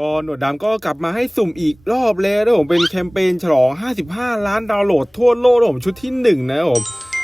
ก็หนวดดำก็กลับมาให้สุ่มอีกรอบแล้วนะผมเป็นแคมเปญฉลอง 55 ล้านดาวน์โหลดทั่วโลกนะผมชุดที่หนึ่งนะผม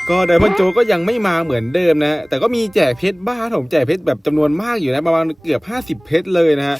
ก็ไดมอนโจก็ยังไม่มาเหมือนเดิมนะ แต่ก็มีแจกเพชรบ้าผมแจกเพชรแบบจำนวนมากอยู่นะ ประมาณเกือบ 50 เพชรเลยนะฮะ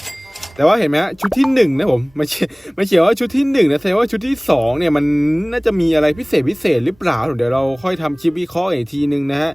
แต่ว่าเห็นไหมชุดที่หนึ่งนะผมมันเมันเขียนว่าชุดที่หนึ่งนะแสดงว่าชุดที่สองเนี่ยมันน่าจะมีอะไรพิเศษพิเศษหรือเปล่าเดี๋ยวเราค่อยทำคลิปวิเคราะห์อีกทีนึงนะฮะ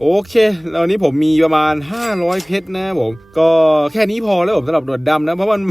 โอเคแล้วนี้ผมมีประมาณ 500 เพชรนะผม ก็แค่นี้พอแล้วผมสำหรับหนวดดำนะ เพราะมัน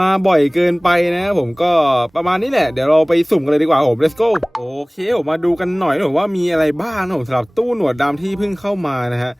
มาบ่อยเกินไปนะผมก็ประมาณนี้แหละ เดี๋ยวเราไปสุ่มกันเลยดีกว่าผม let's go โอเคผมมาดูกันหน่อยนะผมว่ามีอะไรบ้างนะผมสำหรับตู้หนวดดำที่เพิ่งเข้ามานะฮะ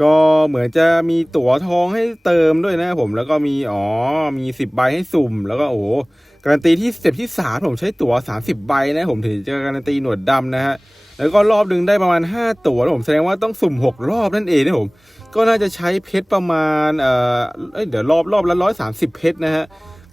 ก็เหมือนจะมีตั๋วทองให้เติมด้วยนะผมแล้วก็มีอ๋อมี 10 ใบให้สุ่ม แล้วก็โอ้การันตีที่สเต็ปที่สามผมใช้ตั๋ว30 ใบนะผมถึงจะการันตีหนวดดำนะฮะ แล้วก็รอบหนึ่งได้ประมาณ 5 ตัวนะผมแสดงว่าต้องสุ่ม 6 รอบนั่นเองนะผมก็น่าจะใช้เพชรประมาณเอ่อเดี๋ยวรอบรอบละร้อยสามสิบเพชรนะฮะ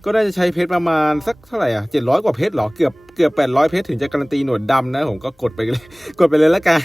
ก็น่าจะใช้เพชรประมาณสักเท่าไหร่อะเจ็ดร้อยกว่าเพชรเหรอเกือบเกือบแปดร้อยเพชรถึงจะการันตีหนวดดำนะผมก็กดไปเลยกดไปเลยละกัน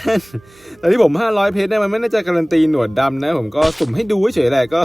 แต่ที่ผมห้าร้อยเพชรเนี่ยมันไม่น่าจะการันตีหนวดดำนะ ผมก็สุ่มให้ดูเฉยๆแหละก็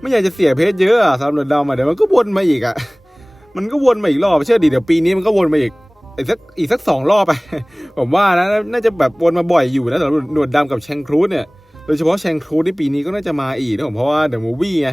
ไม่อยากจะเสียเพชรเยอะสำหรับหนวดดำอะเดี๋ยวมันก็วนมาอีกอะมันก็วนมาอีกรอบเชื่อดิเดี๋ยวปีนี้มันก็วนมาอีก อีกสักอีกสักสองรอบไป ผมว่านะน่าจะแบบวนมาบ่อยอยู่นะสำหรับหนวดดำกับแชงครูดเนี่ยโดยเฉพาะแชงครูดในปีนี้ก็น่าจะมาอีกนะผมเพราะว่าเดอะมูวี่ไง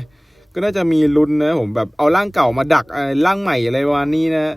ก็น่าจะมีลุ้นนะผมแบบเอาร่างเก่ามาดักอะไรร่างใหม่อะไรประมาณนี้นะ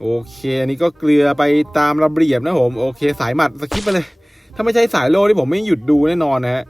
โอเค อันนี้ก็เกลือไปตามระเบียบนะผม โอเค สายหมัดสคิปไปเลย ถ้าไม่ใช่สายโลที่ผมไม่หยุดดูแน่นอนนะฮะ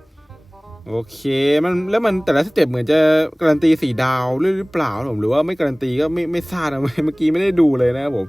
โอเค มันแล้วมันแต่ละสเต็ปเหมือนจะการันตีสี่ดาวหรือเปล่าผมหรือว่าไม่การันตีก็ไม่ไม่ทราบนะเมื่อกี้ไม่ได้ดูเลยนะครับผม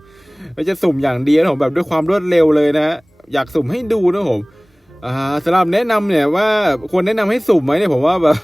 มันจะสุ่มอย่างเดียวนะผมแบบด้วยความรวดเร็วเลยนะอยากสุ่มให้ดูนะผมอ่าสำหรับแนะนำเนี่ยว่าควรแนะนำให้สุ่มไหมเนี่ยผมว่าแบบ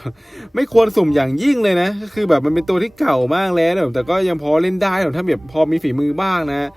ไม่ควรสุ่มอย่างยิ่งเลยนะ คือแบบมันเป็นตัวที่เก่ามากแล้วนะแต่ก็ยังพอเล่นได้นะถ้าแบบพอมีฝีมือบ้างนะ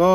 ก็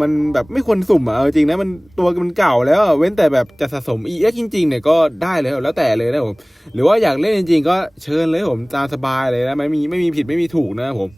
มันแบบไม่ควรสุ่มอะเอาจริงนะมันตัวมันเก่าแล้วเว้นแต่แบบจะสะสม EX จริงๆเนี่ยก็ได้เลยแล้วแต่เลยนะผมหรือว่าอยากเล่นจริง ๆ ก็เชิญเลยผมตามสบายเลยนะไม่มีไม่มีผิดไม่มีถูกนะผม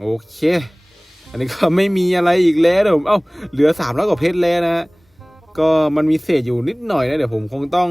โอเค อันนี้ก็ไม่มีอะไรอีกแล้วนะผมเอ้าเหลือสามร้อยกว่าเพชรแล้วนะก็มันมีเศษอยู่นิดหน่อยนะเดี๋ยวผมคงต้อง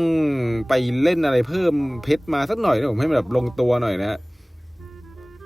ไปเล่นอะไรเพิ่มเพชรมาสักหน่อยนะผมให้มันแบบลงตัวหน่อยนะ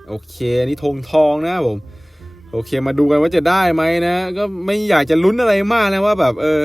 โอเคนนี่ธงทองนะผม โอเคมาดูกันว่าจะได้ไหมนะ ก็ไม่อยากจะลุ้นอะไรมากนะว่าแบบเออ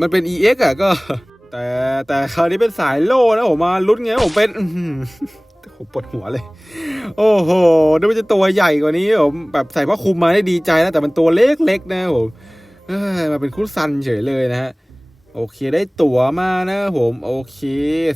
มันเป็น EX อะก็ แต่แต่คราวนี้เป็นสายโล่นะผมมาลุ้นไงผมเป็นผมปวดหัวเลย โอ้โหนึกว่าจะตัวใหญ่กว่านี้ผมแบบใส่ผ้าคลุมมาได้ดีใจนะแต่มันตัวเล็กๆนะผมมาเป็นคุดซันเฉยเลยนะฮะโอเคได้ตั๋วมานะผมโอเค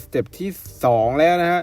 สเต็ปที่สองแล้วนะฮะ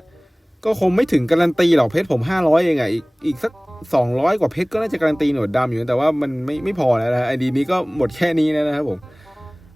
ก็คงไม่ถึงการันตีหรอกเพชรผมห้าร้อยเองอะอีกอีกสัก สองร้อยกว่าเพชรก็น่าจะการันตีหนวดดำอยู่แต่ว่ามันไม่ไม่พอแล้วนะไอดีนี้ก็หมดแค่นี้แล้วนะครับผม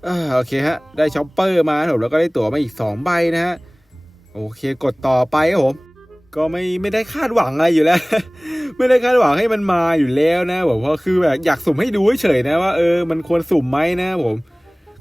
อโอเคฮะ ได้ช็อปเปอร์มาครับผมแล้วก็ได้ตั๋วมาอีกสองใบนะฮะ โอเคกดต่อไปครับผม ก็ไม่ไม่ได้คาดหวังอะไรอยู่แล้ว ไม่ได้คาดหวังให้มันมาอยู่แล้วนะผมเพราะคือแบบอยากสุ่มให้ดูเฉยนะว่าเออมันควรสุ่มไหมนะผม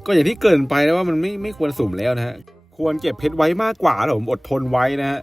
ก็อย่างที่เกินไปนะว่ามันไม่ไม่ควรสุ่มแล้วนะฮะ ควรเก็บเพชรไว้มากกว่าผมอดทนไว้นะฮะ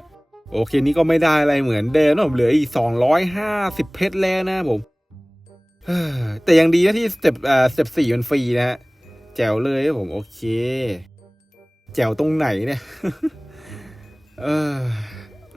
โอเคนี่ก็ไม่ได้อะไรเหมือนเดิมนะผมเหลืออีกสองร้อยห้าสิบเพชรแล้วนะผมแต่ยังดีนะที่สเต็ปอ่าสเต็ปสี่มันฟรีนะฮะแจ๋วเลยผมโอเค แจ๋วตรงไหนเนี่ย เออ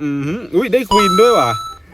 อืมอุ้ยได้ควีนด้วยว่ะ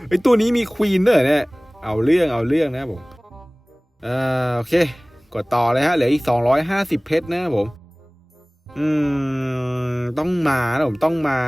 ไอตัวนี้มีควีนด้วยเหรอเนี่ยเอาเรื่องเอาเรื่องนะผมอ่าโอเคกดต่อเลยฮะเหลืออีกสองร้อยห้าสิบเพชรนะผม อืม ต้องมานะผมต้องมา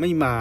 ไม่มา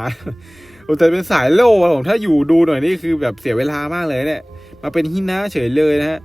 โอแต่เป็นสายโล่อะผมถ้าอยู่ดูหน่อยนี่คือแบบเสียเวลามากเลยเนี่ย มาเป็นฮินาเฉยเลยนะฮะ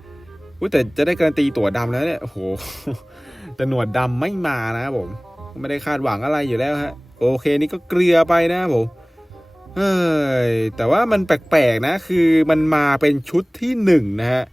อุ้แต่จะได้การันตีตั๋วดำแล้วเนี่ยโอ้โหแต่หนวดดำไม่มานะผม ไม่ได้คาดหวังอะไรอยู่แล้วฮะ โอเคนี่ก็เกลือไปนะผมเฮ้ยแต่ว่ามันแปลกๆนะ คือมันมาเป็นชุดที่หนึ่งนะฮะ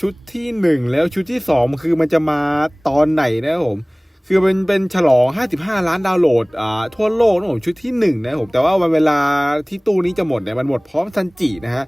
ชุดที่หนึ่งแล้วชุดที่สองคือมันจะมาตอนไหนนะผม คือเป็นเป็นฉลอง 55 ล้านดาวน์โหลดอ่าทั่วโลกนะผมชุดที่หนึ่งนะครับผมแต่ว่าวันเวลาที่ตู้นี้จะหมดเนี่ยมันหมดพร้อมซันจินะฮะ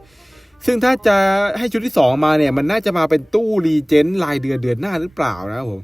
ซึ่งถ้าจะให้ชุดที่สองมาเนี่ยมันน่าจะมาเป็นตู้รีเจนรายเดือนเดือนหน้าหรือเปล่านะครับผม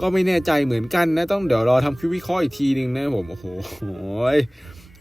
ก็ไม่แน่ใจเหมือนกันนะต้องเดี๋ยวรอทำคลิปวิเคราะห์อีกทีหนึ่งนะครับผมโอ้โห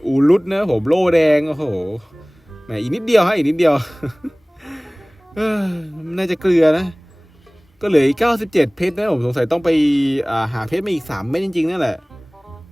อูรุดนะผมโล่แดงโอ้โหแหมอีกนิดเดียวฮะอีกนิดเดียวเออน่าจะเกลือนะ ก็เหลืออีก 97 เพชรนะผมสงสัยต้องไปาหาเพชรมาอีก 3 เม็ดจริงๆนั่นแหละ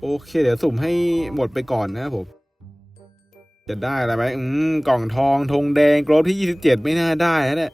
โอเค เดี๋ยวสุ่มให้หมดไปก่อนนะครับผม จะได้อะไรไหมอืม กล่องทองธงแดงโกรธที่ยี่สิบเจ็ดไม่น่าได้นะเนี่ย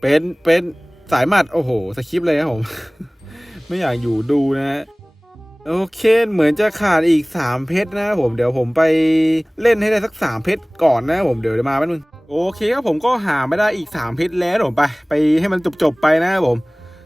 เป็น เป็นสายหมัด โอ้โห สคริปเลยครับผม ไม่อยากอยู่ดูนะฮะโอเค เหมือนจะขาดอีกสามเพชรนะผม เดี๋ยวผมไปเล่นให้ได้สักสามเพชรก่อนนะผม เดี๋ยวเดี๋ยวมาแป๊บนึง โอเคครับผมก็หาไม่ได้อีกสามเพชรแล้วผมไป ไปให้มันจบๆไปนะครับผม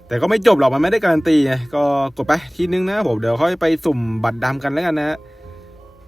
แต่ก็ไม่จบหรอกมันไม่ได้การันตีไงก็กดไปทีนึงนะผมเดี๋ยวค่อยไปสุ่มบัตรดำกันแล้วกันนะ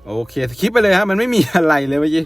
โอเคสคริปไปเลยฮะมันไม่มีอะไรเลยเมื่อกี้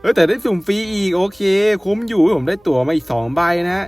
เออแต่ได้สุ่มฟรีอีกโอเค คุ้มอยู่ผมได้ตั๋วมาอีกสองใบนะฮะ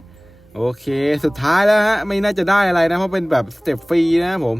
โอเค สุดท้ายแล้วฮะไม่น่าจะได้อะไรนะเพราะเป็นแบบสเต็ปฟรีนะผม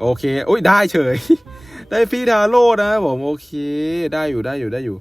โอเคโอ้ยได้เฉย ได้ฟรีทาโร่นะผมโอเค ได้อยู่ได้อยู่ได้อยู่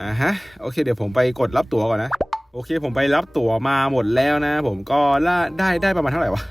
อ่าฮะโอเค เดี๋ยวผมไปกดรับตั๋วก่อนนะโอเค ผมไปรับตั๋วมาหมดแล้วนะ ผมก็ล่าได้ได้ประมาณเท่าไหร่วะ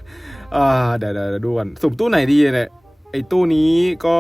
เดี๋ยวเดี๋ยวเดี๋ยวดูก่อนสุ่มตู้ไหนดีเนี่ยไอ้ตู้นี้ก็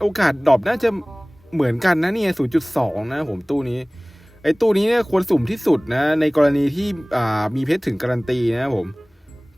โอกาสดรอปน่าจะเหมือนกันนะเนี่ย0.2 นะผมตู้นี้ไอ้ตู้นี้เนี่ยควรสุ่มที่สุดนะ ในกรณีที่อ่ามีเพชรถึงการันตีนะผม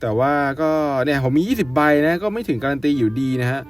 แต่ว่าก็เนี่ยผมมี 20 ใบนะ ก็ไม่ถึงการันตีอยู่ดีนะฮะ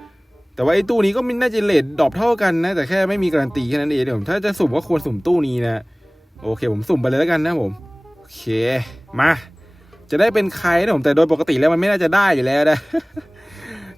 แต่ว่าไอ้ตู้นี้ก็ไม่น่าจะเลทดรอปเท่ากันนะ แต่แค่ไม่มีการันตีแค่นั้นเองเดี๋ยวผมถ้าจะสุ่มก็ควรสุ่มตู้นี้นะ โอเค ผมสุ่มไปเลยแล้วกันนะผม โอเค มา จะได้เป็นใครนะผม แต่โดยปกติแล้วมันไม่น่าจะได้อยู่แล้วนะ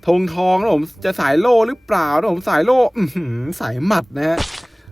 ธงทองนะผมจะสายโล่หรือเปล่านะผมสายโล่สายหมัดนะฮะ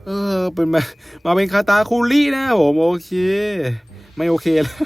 เออ เป็นมา มาเป็นคาตาคูลี่นะผมโอเค ไม่โอเคแล้ว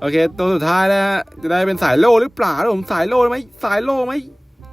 โอเคตัวสุดท้ายนะฮะจะได้เป็นสายโล่หรือเปล่านะผมสายโล่ไหมสายโล่ไหม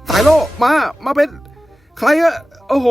สายโลมา มาเป็น ใครอะโอ้โห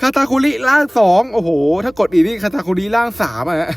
คาตาคุริล่างสองโอ้โห ถ้ากดอีกนี่คาตาคุริล่างสามอะฮะ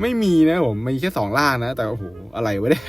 ไม่มีนะผมมีแค่สองล่างนะ แต่โอ้โห อะไรวะเนี่ย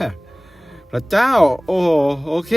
พระเจ้า โอ้โห โอเค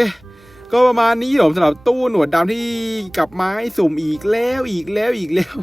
ก็ประมาณนี้ผมสำหรับตู้หนวดดำที่กลับมาให้สุ่มอีกแล้วอีกแล้วอีกแล้ว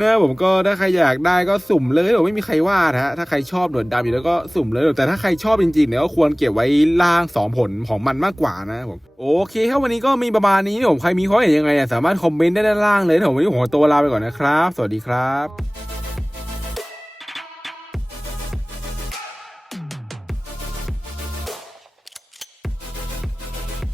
นะผมก็ถ้าใครอยากได้ก็สุ่มเลยผมไม่มีใครว่านะฮะถ้าใครชอบหนวดดำอยู่แล้วก็สุ่มเลย แต่ถ้าใครชอบจริงๆเนี่ยก็ควรเก็บไว้ล่างสองผลของมันมากกว่านะผมโอเคครับวันนี้ก็มีประมาณนี้นะผมใครมีข้อเห็นยังไงสามารถคอมเมนต์ได้ด้านล่างเลยผมวันนี้ผมขอตัวลาไปก่อนนะครับ สวัสดีครับ